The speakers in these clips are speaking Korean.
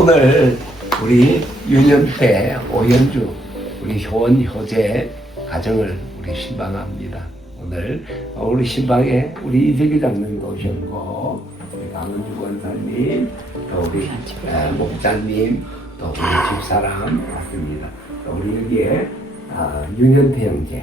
오늘 우리 유년회 오연주 우리 효원 효재 가정을 우리 신방합니다. 오늘 우리 신방에 우리 이재기 장님도 오셨고 우리 강은주 권사님 또 우리 에, 목자님 또 우리 집사람 왔습니다. 또 우리 여기에 아, 유년태 형제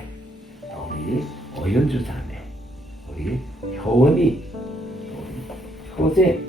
또 우리 오연주 자매 우리 효원이 효재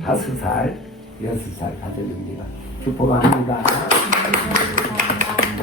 다섯 살, 여섯 살 가정입니다. 축복합니다.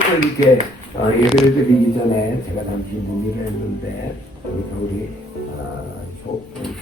또 이렇게 어, 예배를 드리기 전에 제가 잠시 문의를 했는데 우리 우리 어,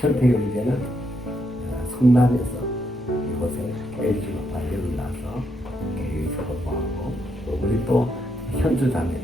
현태 형제는 어, 성남에서 이곳에 LG로 발견을 나서 여기서 공부하고 또 우리 또 현주 자매는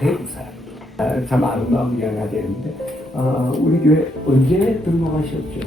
대구 사람. 아, 참 아름다운 이야기가 되는데 어, 우리 교회 언제 등록하셨죠?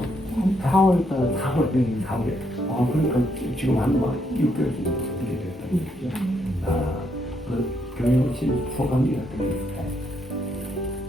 4월 달 4월, 4월에. 아, 그러니까 지금 한뭐 6개월 정도 됐다는 거죠. 아, 그 교육신 소감이 어떻게 있을까요?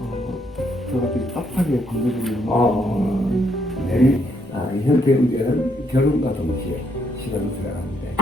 어, 제가 되게 따뜻하게 반겨주는 어, 네. 아, 현대 문제는 결혼과 동시에 시간을 들어가는데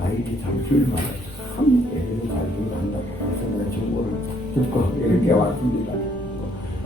아이들이 참 줄마다 참 예배를 잘 준비한다고 해서 내가 정보를 듣고 이렇게 왔습니다.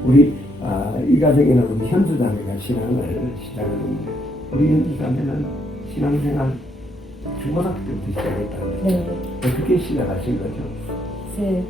우리 아, 이 가정에는 우리 현주자매가 신앙을 시작했는데 우리 현주자매는 신앙생활 중고등학교 때부터 시작했다는데 네, 어떻게 시작하신 거죠? 제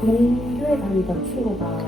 군교회 다니던 친구가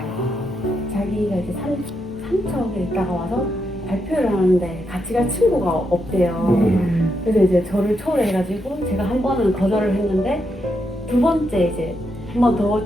자기가 이제 산, 삼척에 있다가 와서 발표를 하는데 같이 갈 친구가 없대요. 음. 그래서 이제 저를 초대해가지고 제가 한 번은 거절을 했는데 두 번째 이제 한 번 더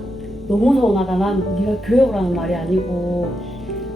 너무 서운하다. 난 네가 교회 오라는 말이 아니고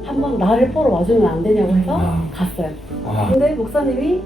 한번 나를 보러 와주면 안 되냐고 해서 아. 갔어요. 아, 근데 목사님이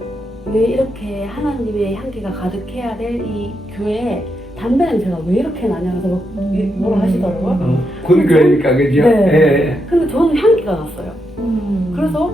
왜 이렇게 하나님의 향기가 가득해야 될 이 교회에 담배 냄새가 왜 이렇게 나냐면서 막 이- 뭐라 하시더라고요. 어, 군교회니까 그죠? 네. 예. 근데 저는 향기가 났어요. 음. 그래서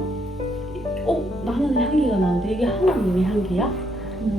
어 나는 향기가 나는데 이게 하나님의 향기야?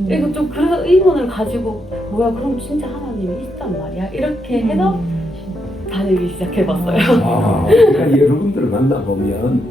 이거 좀 그래서 의문을 가지고 뭐야 그럼 진짜 하나님이 있단 말이야? 이렇게 해서 다니기 시작해봤어요. 아, 그러니까 여러분들을 만나보면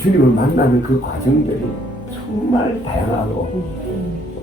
주님을 만나는 그 과정들이 정말 다양하고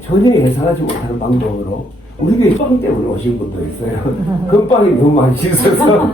전혀 예상하지 못하는 방법으로 우리 교회 빵 때문에 오신 분도 있어요. 금빵이 너무 맛있어서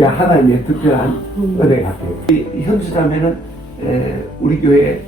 야, 하나님의 특별한 은혜 같아요. 이 현수 자매는 에, 우리 교회에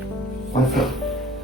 와서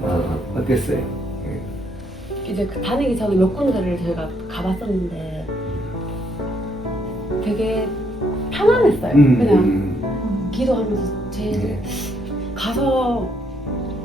어, 어땠어요? 예. 이제 그 다니기 전에 몇 군데를 저희가 가봤었는데 되게 편안했어요. 음, 그냥 음, 기도하면서 제 네. 가서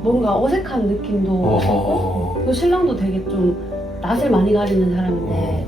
뭔가 어색한 느낌도 어, 들고 어, 또 신랑도 되게 좀 낯을 많이 가리는 사람인데 어.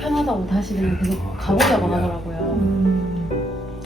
편하다고 다시 그냥 계속 어, 가보자고. 하더라고요.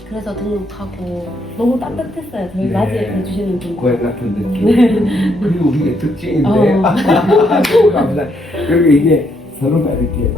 그래서 등록하고 너무 따뜻했어요. 저희 네. 맞이해 주시는 분들. 고향 같은 느낌. 그게 우리의 특징인데. 어. 너무 감사합니다. 그리고 이게 서로가 이렇게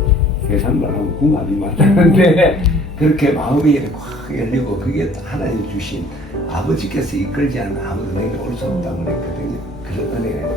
세상 나라면 궁합이 맞다는데 그렇게 마음이 이렇게 확 열리고 그게 하나님 주신 아버지께서 이끌지 않는 아무도 내게 올수 없다고 그랬거든요. 그런 은혜가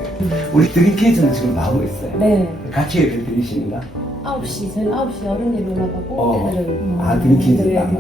우리 드림케이즈는 지금 나오고 있어요. 네. 같이 예배 드리십니다. 9시, 저희 9시 어른 예배 올라가고 어. 애들은 아, 드림케이즈 네. 나가.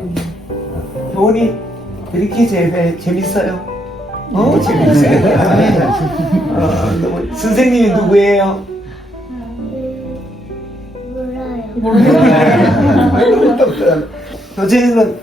효원이 드림케이즈 예배 재밌어요? 어, 재밌어요. 어, 너무- 선생님이 누구예요? 몰라요. 도재는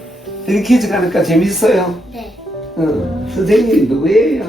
드림케이즈 가니까 재밌어요? 네. 어, 선생님이 누구예요?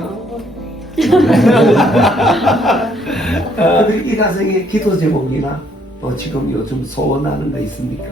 어, 이 가정의 기도 제목이나 뭐 지금 요즘 소원하는 거 있습니까?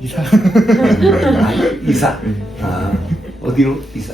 이사 아, 이사. 아, 어디로 이사?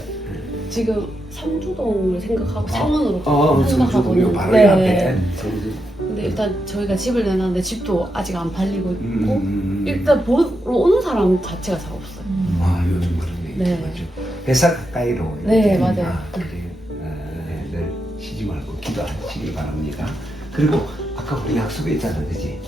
지금 성주동을 생각하고 창원으로 어, 생각하고 성주동요 바로 네. 앞에. 성주. 근데 일단 저희가 집을 내놨는데 집도 아직 안 팔리고 있고 음. 일단 보러 오는 사람 자체가 잘 없어요. 아, 요즘 그런 얘기 네. 맞죠. 회사 가까이로. 네, 이렇게. 맞아요. 아, 그래요. 아, 네, 늘 쉬지 말고 기도하시기 바랍니다. 그리고 아까 우리 약속했잖아, 그지?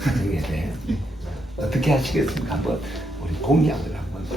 가정에 대해. 어떻게 하시겠습니까? 한번 우리 공약을 한번 다.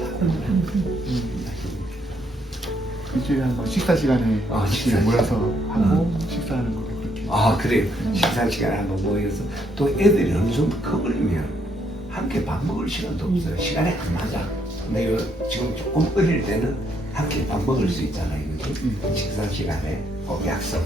일주일에 한번 식사 시간에 아, 식사 시간. 모여서 하고 식사하는 거 그렇게 아, 그래요. 식사 시간에 한번 모여서 또 애들이 어느 정도 커버리면 함께 밥 먹을 시간도 없어요. 시간이 안 맞아. 근데 요- 지금 조금 어릴 때는 함께 밥 먹을 수 있잖아요. 그지? 식사 시간에 꼭 약속.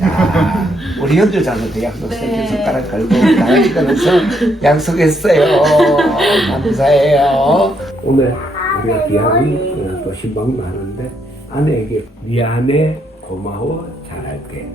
자, 우리 현주자한테 약속 네. 손가락 걸고 다 같이 걸어서 약속했어요. 감사해요. 오늘 우리가 귀한 또 신방도 하는데 아내에게 미안해 고마워 잘할게.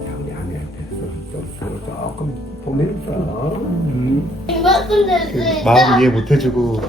자, 우리 아내한테 좀 서로 조금 보면서 음. 그 마음 이해 못 해주고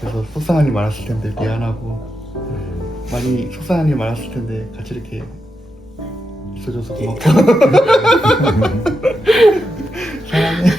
그래서 속상한 일 많았을 텐데 미안하고 많이 속상한 일 많았을 텐데 같이 이렇게 있어줘서 고맙고. 사랑해.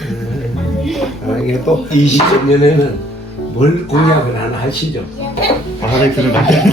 만약에 또 20周年에는 뭘 공약을 하나 하시죠? 마음에 드는 남자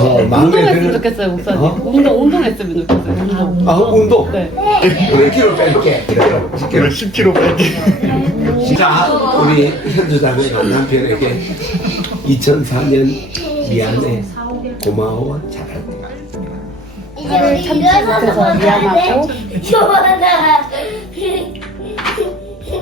어, 마음에 운동했으면 좋겠어요, 목사님. 어? 운동, 운동했으면 좋겠어요. 운동. 아 운동 네. 몇 킬로 뺄게 10킬로 오늘 10kg 뺄게 자 우리 현주자매가 남편에게 2004년 미안해 고마워 잘할게 팔을 참지 못해서 미안하고 좋아하다.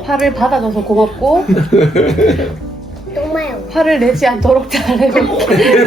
팔을 받아줘서 고맙고 정말 화를 내지 않도록 잘해볼게.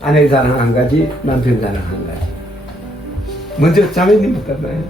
아내 자랑 한 가지 남편 자랑 한 가지. 먼저 자매님부터 봐요.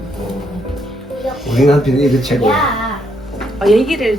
우리 남편이 이거 최고야 야. 어, 얘기를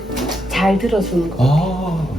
잘 들어주는 거. 어,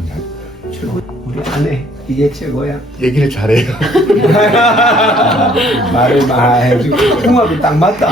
최고 우리 아내 이게 최고야. 얘기를 잘해요. 말을 많이 해주고 궁합이 딱 맞다.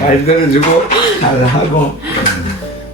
잘 들어주고. 잘 하고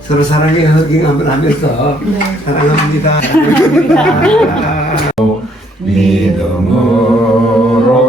서로 사랑의 허깅함을 하면서 사랑합니다. 사랑합니다. 믿음으로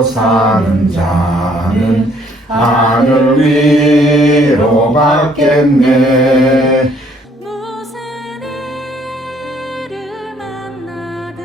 사는 자는 하늘 위로 받겠네. 무슨 일을 만나든지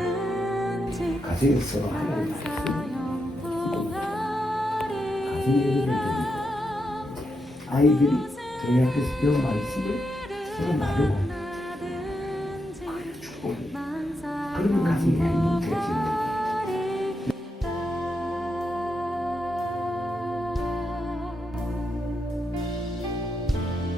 가정이 서로 하나님 말씀 가정 얘기를 드리고 아이들이 저희 앞에서 배운 말씀을 서로 나누고 축복을 그러면 가정이 행복해지는